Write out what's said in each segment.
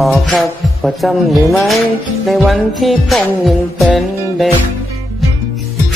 พอครับพอจำได้ไหม ในวันที่ผมยังเป็นเด็ก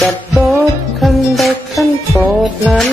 กับรถคันเด็กคันโปรดนั้น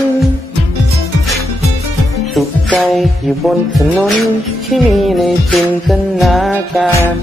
สุขใจอยู่บนถนนที่มีในจินตนาการ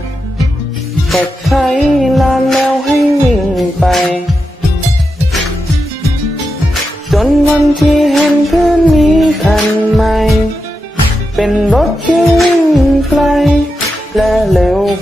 แต่ใครล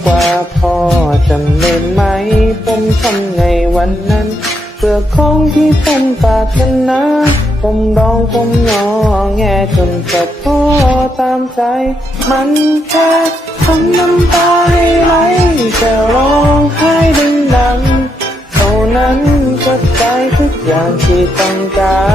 กว่าพ่อจำได้ไหม ผมทำไงวันนั้น เพื่อของที่ผมปรารถนาผมร้องผมงอแงจนจะพอตามใจ มันแค่ทำน้ำตาให้ไหลจะร้องไห้ดังๆเท่านั้นก็ได้ทุกอย่างที่ต้องการ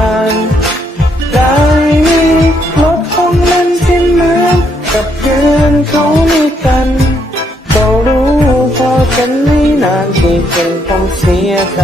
นานที่เป็นผมเสียใจ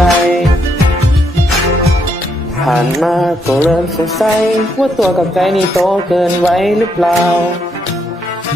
ผ่านมาก็เริ่มสงสัยว่าตัวกับใจนี่โตเกินไว้หรือเปล่า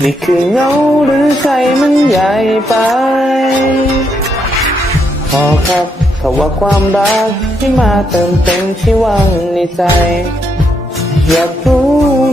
นี่คือเงาหรือใจมันใหญ่ไป พอครับเขาว่าความรักที่มาเติมเต็มที่ว่างในใจ อยากรู้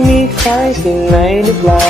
มีใครสิ่งไหนหรือเปล่า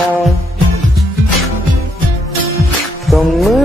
ก็เมื่อ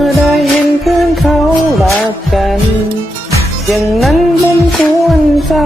อย่างนั้นผมควรจะ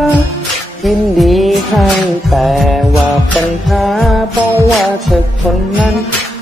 ยินดีให้แต่ว่าปัญหาเพราะว่าเธอคนนั้น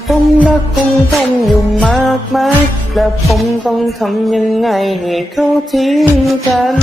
ผมรักของผมอยู่มากมายและผมต้องทำยังไงให้เขาทิ้งกัน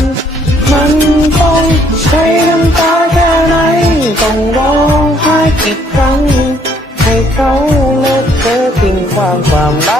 มันต้องใช้น้ำตาแค่ไหนต้องร้องไห้กี่ครั้ง ให้เขาเลิกเธอทิ้งความความรัก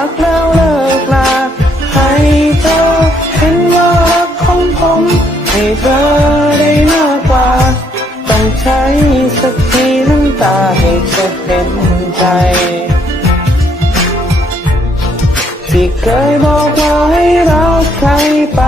เธอได้มากกว่า ต้องใช้สักทีน้ำตาให้เธอเห็นใจ ที่เคยบอกว่าให้รักใครไป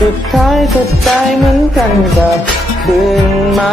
สุดท้ายสุดใจเหมือนกันกับคืนมา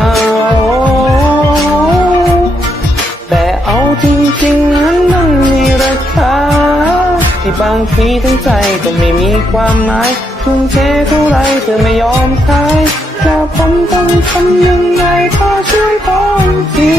ที่บางทีทั้งใจก็ไม่มีความหมายทุ่มเทเท่าไรเธอไม่ยอมขายแล้วผมต้องทำยังไงพอช่วยผมที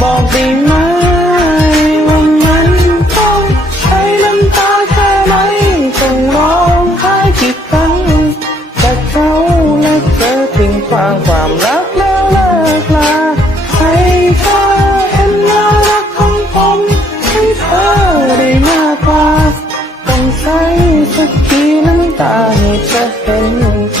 ตาให้เธอเห็นใจ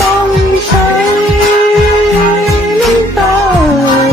ต้องใช้น้ำตา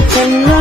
เช่นไร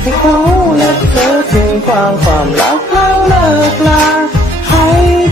ให้เขาและเธอถึงความความรักแล้วเลิกลาให้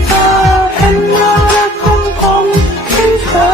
เธอเห็นว่ารักของผมให้เธอ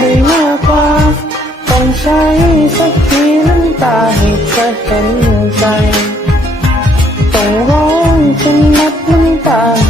ได้มากกว่าต้องใช้สักทีน้ำตาให้เธอเห็น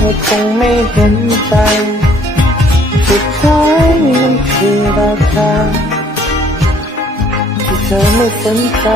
ำตาให้คงไม่เห็นใจสุดท้ายมันคือราคาที่เธอไม่สนใจ